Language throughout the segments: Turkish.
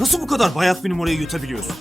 Nasıl bu kadar bayat bir numarayı yutabiliyorsun?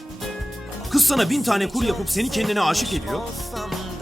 Kız sana bin tane kur yapıp seni kendine aşık ediyor.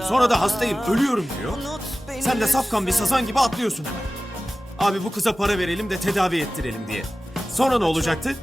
Sonra da hastayım, ölüyorum diyor. Sen de safkan bir sazan gibi atlıyorsun hemen. Abi bu kıza para verelim de tedavi ettirelim diye. Sonra ne olacaktı?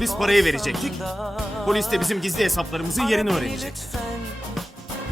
Biz parayı verecektik. Polis de bizim gizli hesaplarımızın yerini öğrenecekti.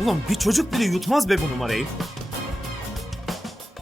Ulan bir çocuk bile yutmaz be bu numarayı.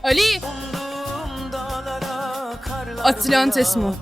Ali! Atılan tesmo.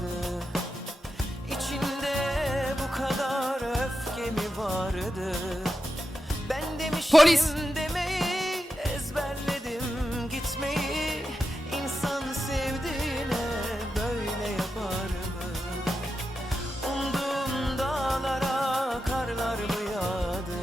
mi vardı? Ben demiştim Polis. demeyi ezberledim gitmeyi. İnsan sevdiğine böyle yapar mı? Umduğum dağlara karlar mı yağdı?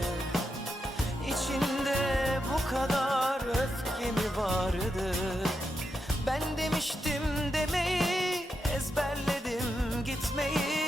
İçinde bu kadar öfke mi vardı? Ben demiştim